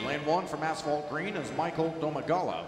Lane one from Asphalt Green is Michael Domagala.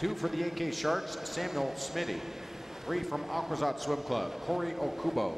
Two for the AK Sharks, Samuel Smitty. Three from Aquazot Swim Club, Corey Okubo.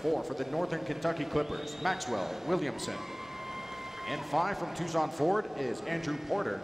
Four for the Northern Kentucky Clippers, Maxwell Williamson. And five from Tucson Ford is Andrew Porter.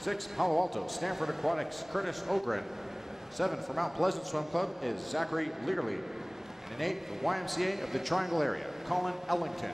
Six, Palo Alto, Stanford Aquatics, Curtis Ogren. Seven for Mount Pleasant Swim Club is Zachary Learley. And an eight, the YMCA of the Triangle area, Colin Ellington.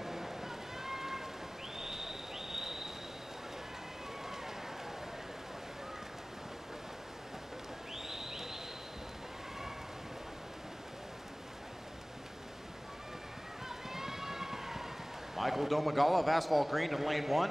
Michael Domagala of Asphalt Green in lane one.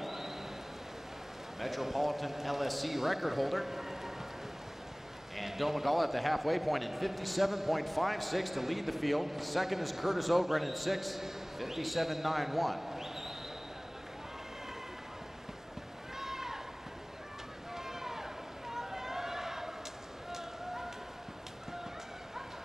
Metropolitan LSC record holder. And Domagala at the halfway point in 57.56 to lead the field. Second is Curtis Ogren in six, 57.91.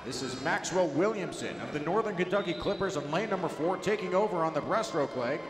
This is Maxwell Williamson of the Northern Kentucky Clippers in lane number four, taking over on the breaststroke leg.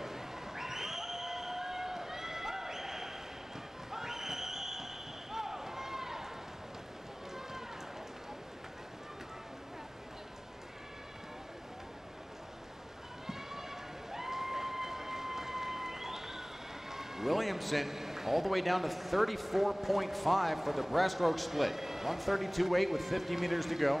Williamson all the way down to 34.5 for the breaststroke split. 132.8 with 50 meters to go.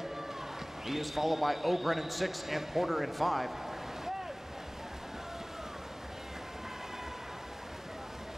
He is followed by Ogren in six and Porter in five.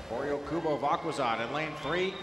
Corey Okubo of in lane three.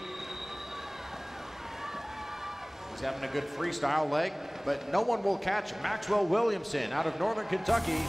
He's having a good freestyle leg, but no one will catch Maxwell Williamson out of Northern Kentucky.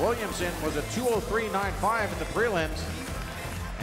Williamson was a 203.95 in the prelims,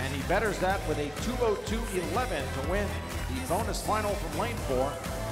and he betters that with a 202.11 to win the bonus final from lane four.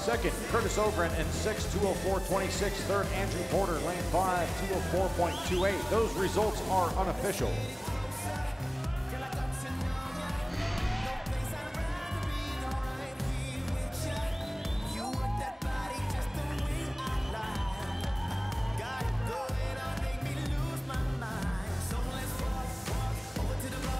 Second, Curtis Ogren in 6, 204.26. Third, Andrew Porter, lane 5, 204.28. Those results are unofficial.